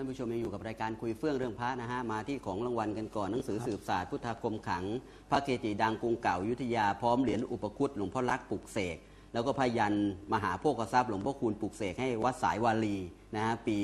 ท่านผู้ชมยังอยู่กับรายการคุยเฟื่องเรื่องพระนะฮะมาที่ของรางวัลกันก่อนหนังสือสืบศาสตร์พุทธาคมขัง พระเกจิดังกรุงเก่าอยุธยาพร้อมเหรียญอุปคุตหลวงพ่อรักปลุกเสกแล้วก็พยันมหาโภคทรัพย์หลวงพ่อคูณปลุกเสกให้วัดสายวาลีนะฮะปี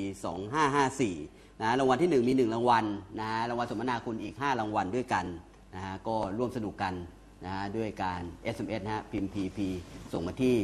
2554นะรางวัลที่ 1 มี 1 รางวัลนะฮะรางวัลสมนาคุณอีก 5 รางวัลด้วยกันนะฮะก็ร่วมสนุกกันนะฮะด้วยการ SMS นะฮะพิมพ์ PP ส่งมาที่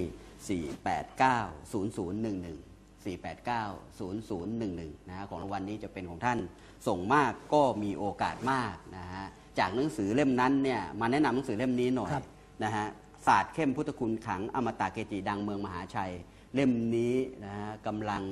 4890011 489-0011 นะฮะของรางวัลนี้จะเป็นของท่านส่งมากก็มีโอกาสมากนะฮะจากหนังสือเล่มนั้นเนี่ยมาแนะนำหนังสือเล่มนี้หน่อยครับ นะฮะศาสตร์เข้มพุทธคุณขังอมตะเกจิดังเมืองมหาชัย เล่มนี้นะฮะกำลัง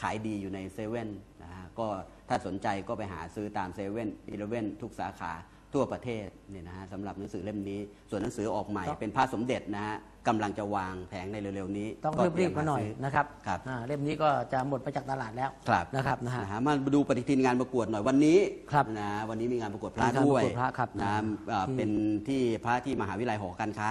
ขายดีอยู่ในเซเว่นนะฮะก็ถ้าสนใจก็ไปหาซื้อตามเซเว่นอีเลเว่นทุกสาขา ทั่วประเทศเนี่ยนะฮะสำหรับหนังสือเล่มนี้ ส่วนหนังสือออกใหม่ครับเป็นพระสมเด็จนะฮะกำลังจะวางแผงในเร็วๆนี้ต้องก็เตรียบๆมาหน่อยซื้นะครับครับอ่าเล่มนี้ก็จะหมดไปจากตลาดแล้วครับนะครับนะฮะนะฮะมาดูปฏิทินงานประกวดหน่อยวันนี้ครับนะวันนี้มีงานประกวดพระมีงานด้วยประกวดพระครับนะเอ่อที่เป็นที่พระที่มหาวิทยาลัยหอการค้า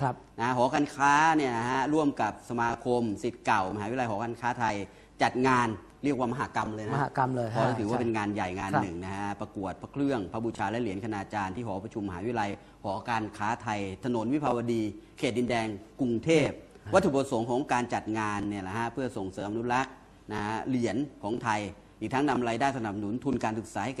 ครับนะหอการค้าเนี่ยนะฮะร่วมกับสมาคมสิทธิ์เก่ามหาวิทยาลัยหอการค้าไทยจัดงาน เรียกว่ามหากรรมเลยนะมหากรรมเลยเพราะฮะถือว่าใช่เป็นงานใหญ่งานครับหนึ่งนะฮะประกวดพระเครื่องพระบูชาและเหรียญคณาจารย์ที่หอประชุมมหาวิทยาลัยหอการค้าไทย ถนนวิภาวดี เขตดินแดง กรุงเทพ วัตถุประสงค์ของการจัดงานเนี่ยนะฮะเพื่อส่งเสริมอนุรักษ์นะฮะเหรียญของไทย อีกทั้งนำรายได้สนับสนุนทุนการศึกษาให้แ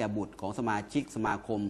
ก่บุตรของสมาชิกสมาคม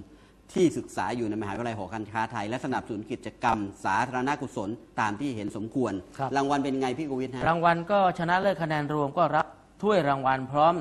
ที่ศึกษาอยู่ในมหาวิทยาลัยหอการค้าไทย และสนับสนุนกิจกรรม สาธารณกุศลตามที่เห็นสมควรครับรางวัลเป็นไงพี่กวิทฮะรางวัลก็ชนะเลิศคะแนนรวมก็รับ ถ้วยรางวัลพร้อม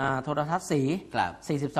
อ่าโทรทัศน์สี ครับ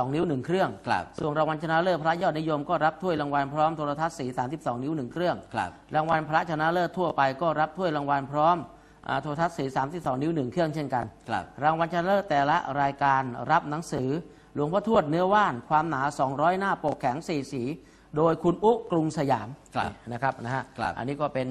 42 นิ้ว 1 เครื่อง ครับ ส่วนรางวัลชนะเลิศพระยอดนิยมก็รับถ้วยรางวัลพร้อมโทรทัศน์สี 32 นิ้ว 1 เครื่อง ครับ รางวัลพระชนะเลิศทั่วไปก็รับถ้วยรางวัลพร้อมอ่าโทรทัศน์สี 32 นิ้ว 1 เครื่องเช่นกัน ครับ รางวัลชนะเลิศแต่ละรายการรับหนังสือ หลวงพ่อทวดเนื้อว่านความหนา 200 หน้าปกแข็งสีสี โดยคุณอุกรุงสยามครับนะครับนะฮะครับ อันนี้ก็เป็น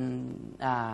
อ่า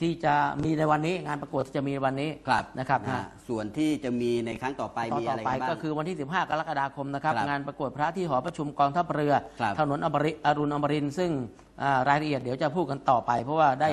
ที่จะมีในวันนี้งานประกวดที่จะมีในวันนี้ครับนะครับนะนะฮะส่วนที่จะมีในครั้งต่อไปต่อมีต่ออะไรไปกันบ้าง ก็คือวันที่ 15 กรกฎาคมนะครับครับงานประกวดพระที่หอประชุมกองทัพเรือ ครับถนนอมริอรุณอมรินทร์ซึ่งอ่ารายละเอียดเดี๋ยวจะพูดกันต่อไป เพราะว่าได้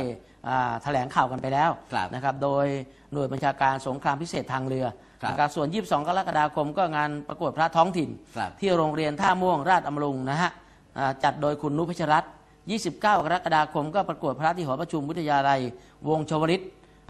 อ่าแถลงข่าวกันไปแล้วครับนะครับโดยหน่วยบัญชาการสงครามพิเศษทางเรือครับนะครับส่วน 22 กรกฎาคมก็งานประกวดพระท้องถิ่น ครับ ที่โรงเรียนท่าม่วงราชอำรุงนะฮะอ่าจัดโดยคุณนุพชรัตน์ 29 กรกฎาคมก็ประกวดพระที่หอประชุมวิทยาลัย วงศ์ชวริต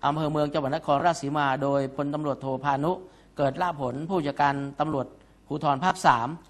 อำเภอเมืองจังหวัดนครราชสีมา โดยพลตำรวจโทพานุ เกิดลาภผลผู้จัดการตำรวจภูธรภาคค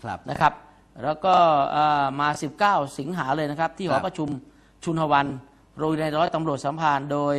รับ3นะครับ แล้วก็เอ่อมา 19 สิงหาเลยนะครับ ที่หคอรับประชุมชุนหวันโรงเรียนร้อยตำรวจสัมพันธ์โดย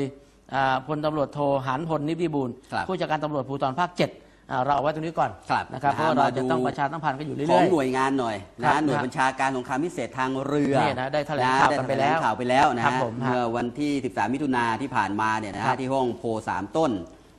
อ่าพลตำรวจโทหันพลนิติบูลครับผู้จัดการตำรวจภูธรภาค 7 อ่าเราเอาไว้ตรงนี้ก่อนครับนะครับนะเพฮะราะว่าเรามาดูจะต้องประชาสัมพันธ์กันอยู่ขเรื่องอยหน่วยงานหน่อยครันะบหน่วยนะบัญชาการสงครามพิเศษทางเรือเนี่ยนะได้แถลงข่าวกันไปแล้วด้ถข่าวไปแล้วนะครับฮะผมฮะเมื่อวันที่ 13 มิถุนาที่ผ่านมาเนี่ยนะครัฮะบที่ห้องโพสามต้น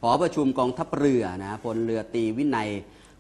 หอประชุมกองทัพเรือนะพลเรือตรีวินัย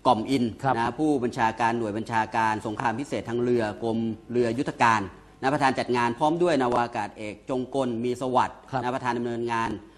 กล่อมอินครับนะผู้บัญชาการหน่วยบัญชาการสงครามพิเศษทางเรือกรมเรือยุทธการนะประธานจัดงานพร้อมด้วยนาวากาศเอกจงกลมีสวัสดิ์ครับ นะประธานดำเนินงานเอ่อ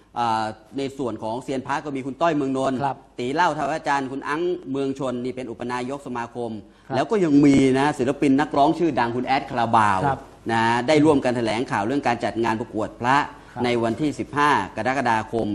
ในส่วนของเซียนพระก็มีคุณต้อยเมืองนนท์ครับตีเล่าทวอาจารย์คุณอั้งเมืองชนนี่เป็นอุปนายกสมาคม ครับแล้วก็ยังมีนะศิลปินนักร้องชื่อดังคุณแอดคาราบาวครับนะได้ร่วมกันแถลงข่าวเรื่องการจัดงานประกวดพระครับ ในวันที่ 15 กรกฎาคม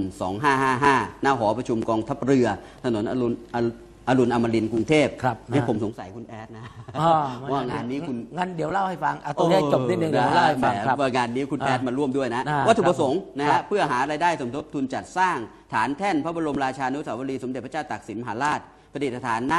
2555 หน้าหอประชุมกองทัพเรือ ถนนอรุณอรุณ อรุณอมรินทร์กรุงเทพครับนี่นะผมสงสัยคุณแอดนะ อ่าว่างานนี้คุณ งั้นเดี๋ยวเล่าให้ฟังเอาตรงนี้จบนิดนึงเดี๋ยวผมเล่าให้ฟังครับแหมว่างานนี้คุณแอดอ่ามมาร่วมด้วยนะ อ่าวัตถุประสงค์นะครัฮะบเพื่อหารายได้สมทบทุนจัดสร้าง ฐานแท่นพระบรมราชานุสาวรีย์สมเด็จพระเจ้าตากสินมหาราชประดิษฐานณ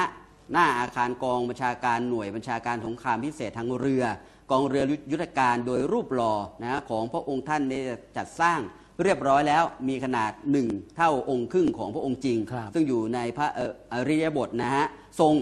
หน้าอาคารกองบัญชาการหน่วยบัญชาการสงครามพิเศษทางเรือ กองเรือยุทธการโดยรูปหล่อนะฮะของพระองค์ท่านได้จัดสร้าง เรียบร้อยแล้วมีขนาดหนึ่งเท่าองค์ครึ่งของพระองค์จริง ครับ ซึ่งอยู่ในพระเอ่ออริยบทนะฮะทรง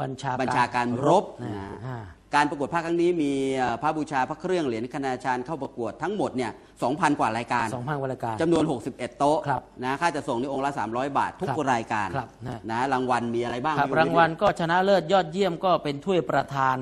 บัญชาบัญชาการรบนะนะ อ่า การประกวดภาคครั้งนี้มีเอ่อพระบูชาพระเครื่องเหรียญคณาจารย์เข้าประกวดทั้งหมดเนี่ย2,000 กว่ารายการสองพันกว่ารายการ จำนวน 61 โต๊ะครับนะค่าจะส่งในองค์ละ 300 บาททุกครับรายการครับนะ นะรางวัลมีอะไรบ้างครับพี่รางวัลก็ชนะเลิศยอดเยี่ยมก็เป็นถ้วยประธาน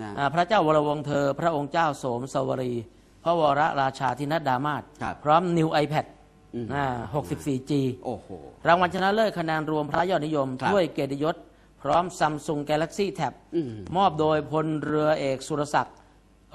นะ อ่าพระเจ้าวรวงศ์เธอ พระองค์เจ้าโสมสวรีพ ระวรราชาธินัดดามาศครับพร้อม New iPad อืมอ่า 64G โอ้โห รางวัลชนะเลิศคะแนนรวมพระยอดนิยมครับ ถ้วยเกียรติยศ พร้อม Samsung Galaxy Tab อืมมอบโดยพลเรือเอกสุรศักดิ์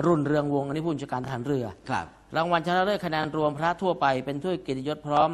รุ่นเรืองวงศ์อันนี้ผู้บัญชาการทหารเรือ ครับ รางวัลชนะเลิศคะแนนรวมพระทั่วไปเป็นถ้วยเกียรติยศพร้อม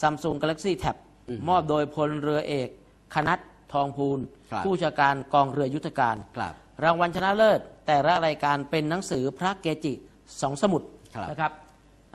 Samsung Galaxy Tab มอบโดยพลเรือเอกคณัตทองพูนครับ ผู้จัดการกองเรือยุทธการ ครับ รางวัลชนะเลิศแต่ละรายการเป็นหนังสือพระเกจิ สองสมุดครับ นะครับ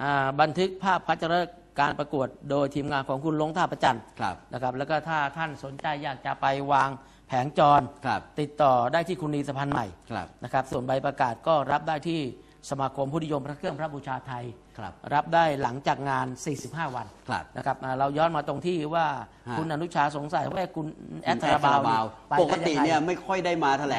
อ่าบันทึกภาพพัชรการประกวดโดยทีมงานของคุณลงท่าประจันทร์ครับ นะครับแล้วก็ถ้าท่านสนใจอยากจะไปวางแผงจร ครับ ติดต่อได้ที่คุณนีสะพานใหม่ครับ นะครับส่วนใบประกาศก็รับได้ที่สมาคมผู้นิยมพระเครื่องพระบูชาไทย ครับ รับได้หลังจากงาน 45 วันครับ นะครับอ่าเราย้อนมาตรงที่ว่าฮะ คุณอนุชาสงสัยว่าคุณแอดคุณคาราบาวแอดคาราบาวไปปได้กติงไง เนี่ยไม่ค่อยได้มาแถล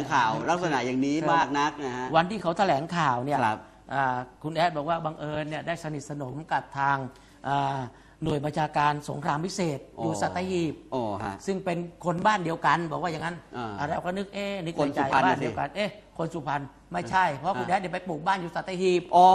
งข่าวลักษณะอย่างนี้ครับมากนักนะฮะ วันที่เขาแถลงข่าวเนี่ยครับอ่า คุณแอดบอกว่าบังเอิญเนี่ยได้สนิทสนมกับทางอ่าหน่วยบัญชาการสงครามพิเศษ อยู่อ๋อสัตหีบโอ้ฮะซึ่งเป็นคนบ้านเดียวกันบอกว่าอย่างนั้นอ่าอ่าเราก็นึกเอ๊ะนึกคนในใจสุพรรณบ้านน่ะสิเดียวกันเอ๊ะคนสุพรรณไม่ใช่ เพราะคุณอ่าแอดเดี๋ยวไปปลูกบ้านอยู่สัตหีบอ๋อ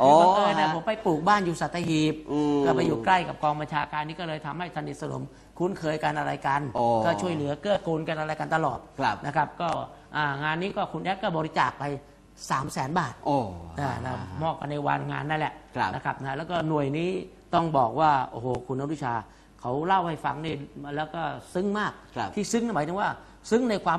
คือบังเอิญนะผมไปปลูกบ้านอยู่สัตหีบอืมก็ไปอยู่ใกล้กับกองบัญชาการนี่ก็เลยทำให้สนิทสนมคุ้นเคยกันอะไรกันอ๋อก็ช่วยเหลือเกื้อกูลกันอะไรกันตลอดครับนะครับ ก็อ่างานนี้ก็คุณแอดก็บริจาคไป 3 0 0แสนบาทโอ้นะนะมอบกันในวันงานนั่นแหละครับนะครับนะแล้วก็หน่วยนี้ต้องบอกว่าโอ้โหคุณอนุชาเขาเล่าให้ฟังนี่แล้วก็ซึ้งมากครับที่ซึ้งหมายถึงว่า ซึ้งในความ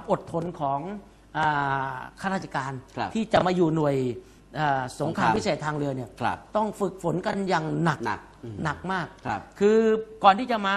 อดทนของอ่าข้าราชการครับที่จะมาอยู่หน่วยอ่าสงครามสงครามพิเศษทางเรือเนี่ยครับต้องฝึกฝนกันอย่างหนักหนักอืมหนักมากครับคือก่อนที่จะมา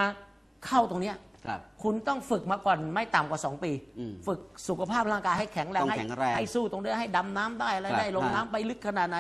เข้าตรงเนี้ย ครับคุณต้องฝึกมาก่อนไม่ต่ำกว่า 2 ปี อืมฝึกสุขภาพร่างกายให้แข็งแรงต้องให้แข็งแรงให้สู้ตรงนี้ให้ดำน้ำได้อะไรครับได้ลงอ่าน้ำไปลึกขนาดไหน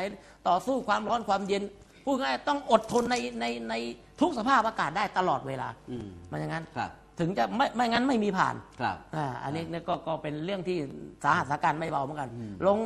ต่อสู้ความร้อนความเย็นพูดง่ายๆต้องอดทนในในในทุกสภาพอากาศได้ตลอดเวลาอืม มันอย่างนั้นครับ ถึงจะไม่ไม่งั้นไม่มีผ่าน ครับ อ่าอันนี้เนี่ยก็ก็เป็นเรื่องที่สาหัสสาการไม่เบาเหมือนกัน ลง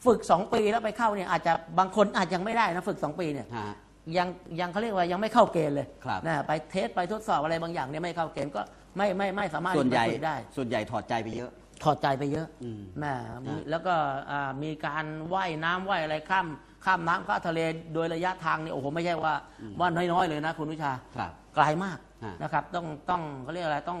ฝึก 2 ปีแล้วไปเข้าเนี่ยอาจจะบางคนอาจยังไม่ได้นะฝึก 2 ปีเนี่ยฮะ ยังยังเขาเรียกว่ายังไม่เข้าเกณฑ์เลยครับ นะไปเทสไปทดสอบอะไรบางอย่างเนี่ยไม่เข้าเกณฑ์ก็ ไม่ไม่ไม่สามารถส่วนใหญ่ที่จะฝึกได้ ส่วนใหญ่ถอดใจไปเยอะ ถอดใจไปเยอะอืมแม่มีอ่าแล้วก็อ่ามีการว่ายน้ำว่ายอะไรข้ามข้ามน้ำข้ามทะเลโดยระยะทางนี่โอ้โหไม่ใช่ว่าว่าน้อยๆเลยนะคุณวิชาครับไกลมากฮะนะครับ ต้องต้องเขาเรียกอะไรต้อง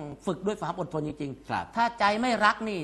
ฝึกด้วยความอดทนจริงครับถ้าใจไม่รักนี่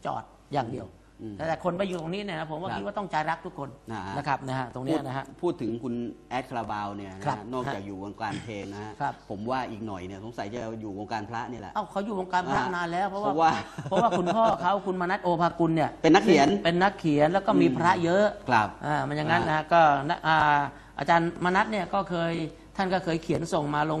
จอดอย่างเดียว อืมแต่แต่คนไปอยู่ตรงนี้เนี่ยนะผมว่าครับคิดว่าต้องใจรักทุกคนนะฮะ นะครับนะฮะตรงเนี้ยนะฮะ พูดพูดถึงคุณแอดคาราบาวเนี่ยนะครับฮะนอกจากอยู่วงการเพลงนะฮะครับ ผมว่าอีกหน่อยเนี่ยสงสัยจะอยู่วงการพระนี่แหละ เอ้าเขาอยู่วงการพระอ่านนานแล้ว เพราะเพราะว่าว่าเพราะว่าคุณพ่อเขาคุณมนัสโอภากุลเนี่ยเป็นนักเขียนเป็นนักเขียนแล้วก็มีพระเยอะครับอ่ามันอย่างนั้นนะก็นะอ่าอาจารย์มนัสเนี่ยก็เคยท่านก็เคยเขียนส่งมาลง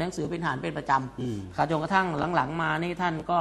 หนังสือเป็นฐานเป็นประจอืมำค่ะจนกระทั่งหลังๆ มานี่ท่านก็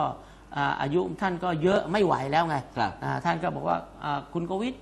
อ่าอายุท่านก็เยอะไม่ไหวแล้วไงครับอ่าท่านก็บอกว่าอ่าคุณโกวิท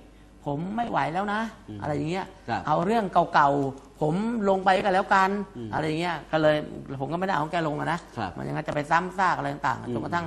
ผมไม่ไหวแล้วนะ อะไรอย่างเงี้ยครับเอาเรื่องเก่าๆผมลงไปกันแล้วกันอะไรอย่างเงี้ยก็เลยผมก็ไม่ได้เอาของแกลงอะนะครับมันอย่างนั้นจะไปซ้ำซากอะไรต่างอืมๆจนกระทั่ง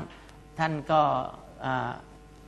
ท่านก็อ่า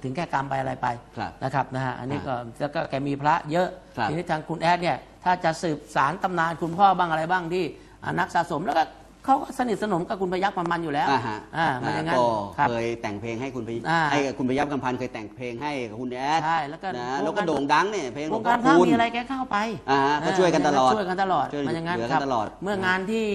ถึงแก่กรรมไปอะไรไปครับนะครับนะฮะอันนี้ก็แล้วก็แกมีพระเยอะครับทีนี้ทางคุณแอดเนี่ยถ้าจะสืบสารตำนานคุณพ่อบ้างอะไรบ้างที่อ่านักสะสมแล้วก็ เขาก็สนิทสนมกับคุณพยัคฆ์มันมันอยู่แล้วอ่าฮะอ่ามันอย่างนั้นก็ครับ เคยแต่งเพลงให้คุณพยอ่า ให้กับคุณพยับกำพันธ์เคยแต่งเพลงให้กับคุณแอดใช่แล้วก็นะวงการแล้วก็โด่งดังเนี่ยเพลงหลววงงการพพ่ระอคูณมีอะไรแกเข้าไปอ่าฮะก็ช่วยกันตลอด ช่วยกันตลอดช่วยมันอย่างนั้นเหลือคกันรับตลอด เมื่องานที่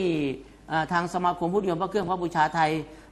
อ่าทางสมาคมผู้นิยมพระเครื่องพระบูชาไทย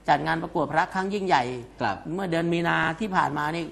จัดงานประกวดพระครั้งยิ่งใหญ่ ครับเมื่อเดือนมีนาที่ผ่านมานี่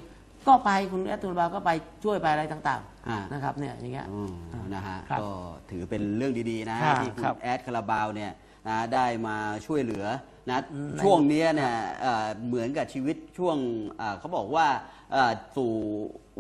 ก็ไปคุณแอดตุลบาก็ไปช่วยไปอะไรต่างอ่า ๆนะครับเนี่ยอย่างเงี้ย อืมนะฮะครับก็ถือเป็นเรื่องดีๆนะครับที่คุครัณบแอดคาราบาวเนี่ย นะได้มาช่วยเหลือนะอืมช่วงเนี้ยเนี่ยเอ่อเหมือนกับชีวิตช่วงเอ่อเขาบอกว่าเอ่อสู่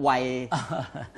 วัย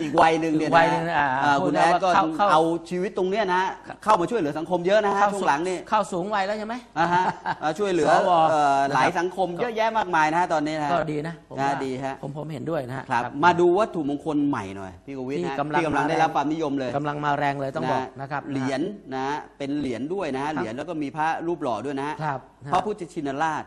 อีกวัยหนึ่งเนี่ยอีกวันะยหนึ่งอ่าเอ่อพูดคุณได้แอดว่าก็เข้าเข้า เอาชีวิตตรงเนี้ยนะ เข้ามาช่วยเหลือสังคมเยอะนะฮะช่วงหลังนี่เข้าสูงวัยแล้วใช่ไหมนะฮะเอ่อช่วยเหลือสวเอ่อหลายนะครับ สังคมเยอะแยะมากมายนะฮะตอนนี้นะฮะก็ดีนะผมนะว่าดีฮะผมผมเห็นด้วยนะฮะ ครับมาดูวัตถุมงคลใหม่หน่อยพี่กวิทที่นะกำลังที่กำลังมาได้รับความนิยมเลย กำลังมาแรงเลยต้องบอกนะครับ เหรียญนะเป็นเหรียญด้วยนะฮะเหรียญแล้วก็มีพระรูปหล่อด้วยนะฮะครับพระพุทธชินราช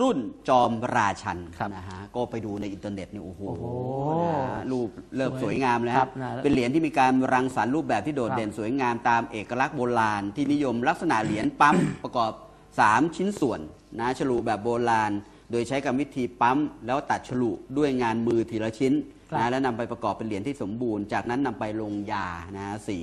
รุ่นจอมราชันครับนะฮะก็ไปดูในอินเทอร์เน็ตนี่โอ้โหโอ้โหนะฮะรูปเริ่มสวยสวยงามเลยครัฮะบนะเป็นเหรียญที่มีการรังสรรค์รูปแบบที่โดดครับเด่นสวยงามตามเอกลักษณ์โบราณ ที่นิยมลักษณะเหรียญปั๊ม ประกอบ 3 ชิ้นส่วนนะฉลุแบบโบราณ โดยใช้กรรมวิธีปั๊ม แล้วตัดฉลุด้วยงานมือทีละชิ้นครับ นะแล้วนำไปประกอบเป็นเหรียญที่สมบูรณ์ จากนั้นนำไปลงยานะสี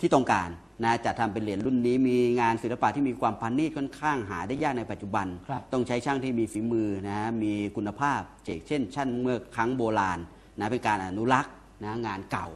ที่ต้องการนะจะทำเป็นเหรียญรุ่นนี้มีงานศิลปะที่มีความพันนีตค่อนข้างหาได้ยากในปัจจุบันครับต้องใช้ช่างที่มีฝีมือนะมีคุณภาพเช่นช่างเมื่อครั้งโบราณนะเป็นการอนุรักษ์นะงานเก่า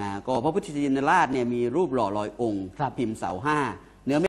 นะก็พระพุทธชินราชเนี่ยมีรูปหล่อลอยองค์ครับพิมพ์เสาห้า